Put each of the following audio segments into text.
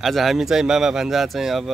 आज हामी चाहिँ मामा भान्जा चाहिँ अब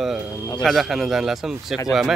खाजा खान जान लाग्छौँ सेकुवामा।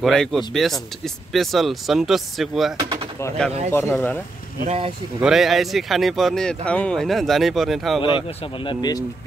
घोराईको बेस्ट स्पेसल सन्तोष सेकुवा। भएन। घोराई आएपछि खानै पर्ने ठाउँ होइन जानै पर्ने ठाउँ। अब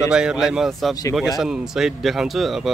तपाईँहरूलाई म सब लोकेसन सहित देखाउँछु। अब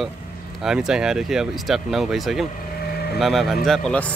हामी चाहिँ यहाँदेखि अब स्टार्ट नौ भइसक्यौँ। मामा भान्जा प्लस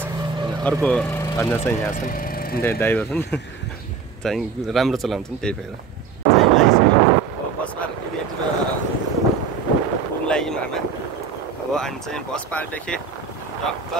अर्को भान्जा चाहिँ यहाँ छन्। ड्राइभर हुन् चाहिँ राम्रो चलाउँछन् त्यही भएर। पार्कतिर पुग्न लाग्यौँ हामी अब हामी चाहिँ बस पार्कदेखि टक्क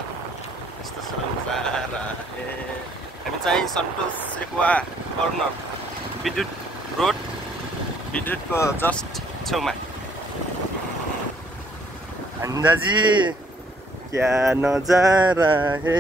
यस्तो संसार ए हामी चाहिँ सन्तोष सेकुवा कर्नर विद्युत रोड विद्युतको जस्ट छेउमा। अन्दाजी क्या नजारा हे?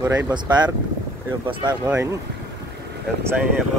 घोराई बस पार्क यो बस पार्क हो होइन? चाहिँ अब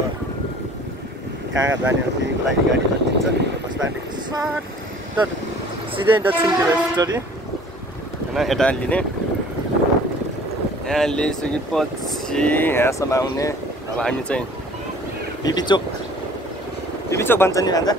कहाँ कहाँ जाने त्यही लागि गाडी बस पार्कदेखि सट्ट सिधै दक्षिणतिर स्टोरी होइन यता लिने यहाँ ल्याइसकेपछि यहाँसम्म आउने अब हामी चाहिँ बिबी चोक बिबी चोक भन्छ नि भन्छ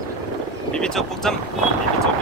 बिबी चोक पुग्छौँ बिबी चोक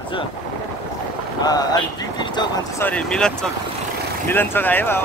हजुर अनि बिबी चोक भन्छ सरी मिलन चोक मिलन चोक आयो अब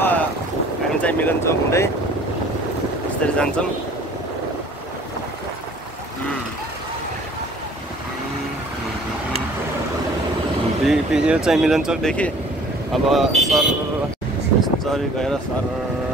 हामी चाहिँ मिलन चोक हुँदै बिस्तारै जान्छौँ यो चाहिँ मिलन चोकदेखि अब सर सरी गएर सर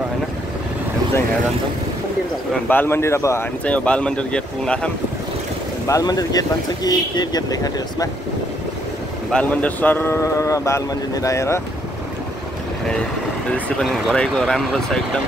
होइन हामी चाहिँ यहाँ जान्छौँ। बाल मन्दिर अब हामी चाहिँ यो बाल मन्दिर गेट पुग्न आँट्यौँ बाल मन्दिर गेट भन्छ कि के गेट देखाएको थियो यसमा? बाल मन्दिर सर बाल मन्दिरनिर आएर दृश्य पनि घोराइको राम्रो छ एकदम।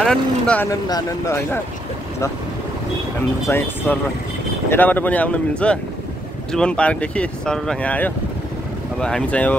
आनन्द आनन्द आनन्द होइन? ल हाम्रो चाहिँ सर। यताबाट पनि आउन मिल्छ। त्रिभुवन पार्कदेखि सर यहाँ आयो। अब हामी चाहिँ यो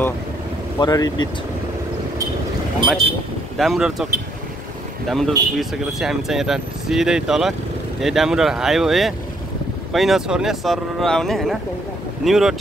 पररी बिट माथि दामोदर चोक दामोदर पुगिसकेपछि हामी चाहिँ यता सिधै तल यही दामोदर हाइवे कहीँ नछोड्ने सर आउने होइन? न्यु रोड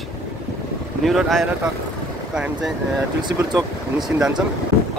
न्यु रोड आएर टक्क हामी चाहिँ तुलसीपुर चोक निस्किन जान्छौँ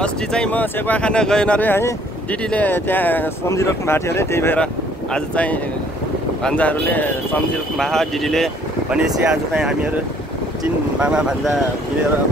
अस्ति चाहिँ म सेवा खान गएन अरे है। दिदीले त्यहाँ सम्झिराख्नु भएको थियो अरे त्यही भएर आज चाहिँ भान्जाहरूले सम्झिराख्नु भएको दिदीले भनेपछि आज चाहिँ हामीहरू चिन मामा भान्जा मिलेर अब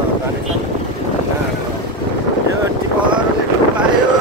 टिपरले पायो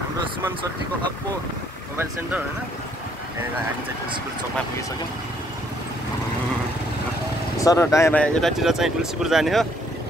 हाम्रो सुमन सट्टीको अप्पो मोबाइल सेन्टर होइन? हामी चाहिँ तुलसीपुर चोकमा पुगिसक्यौँ। सर दायाँ बायाँ यतातिर चाहिँ तुलसीपुर जाने हो।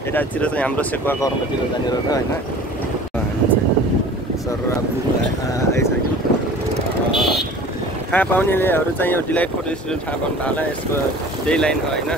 यतातिर चाहिँ हाम्रो सेकुवा कर्मतिर जाने रहेछ होइन? सर अब आइसक्यौँ। थाहा पाउनेहरू चाहिँ यो डिलाइट फोटो स्टुडियो थाहा पाउनु होला यसको त्यही लाइन हो होइन?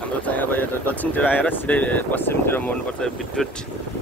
हाम्रो चाहिँ अब यो दक्षिणतिर आएर सिधै पश्चिमतिर मोड्नुपर्छ विद्युत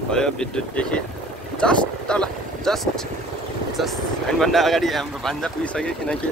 भयो विद्युतदेखि। जस्ट तल जस्ट जस्ट। हामीभन्दा अगाडि हाम्रो भान्जा पुगिसक्यो किनकि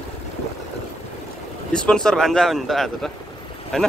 स्पोन्सर भान्जा हो नि त आज त होइन?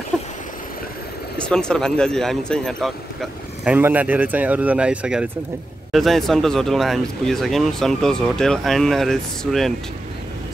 स्पोन्सर भान्जाजी हामी चाहिँ यहाँ टक्क हामीभन्दा धेरै चाहिँ अरूजना आइसकेका रहेछन् है। यो चाहिँ सन्तोष होटलमा हामी पुगिसक्यौँ। Santosh hotel and restaurant.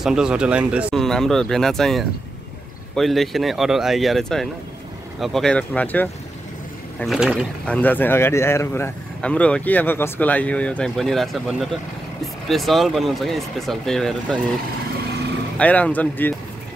Santosh hotel and rest हाम्रो भेना चाहिँ पहिलेदेखि नै अर्डर आइगएको रहेछ होइन? पकाइराख्नु भएको थियो। हामी चाहिँ भान्जा चाहिँ अगाडि आएर पुरा हाम्रो हो कि अब कसको लागि हो यो चाहिँ बनिरहेको छ भन्नु त स्पेसल बनाउँछ क्या स्पेसल। त्यही भएर त यहीँ आइरहेको हुन्छ नि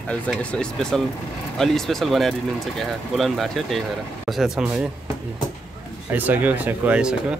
आज चाहिँ यसो स्पेसल अलि स्पेसल बनाएर दिनुहुन्छ क्या? बोलाउनु भएको थियो त्यही भएर। बसेका छौँ है। आइसक्यो सेको आइसक्यो।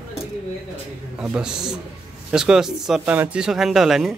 अब बस। यसको सट्टामा चिसो खाने त होला नि?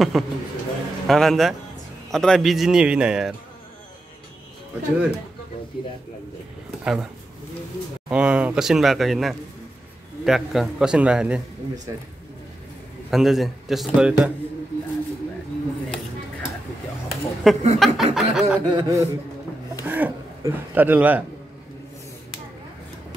भन्दा अथवा बिजी नि होइन यार। हजुर। अब। कसिन भएको होइन? ट्याक्क कसिन भएकोले भन्दा चाहिँ त्यस्तो गऱ्यो त? Tadul Pak.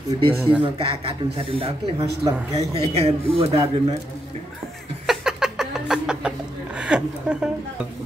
Udah sih maka kadun satu dak le mas lo dua dadun.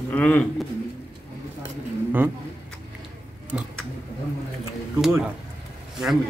Hmm. Hmm. Good. Yummy.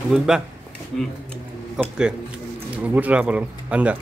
Good ba? Hmm. Oke. Good lah, Anda.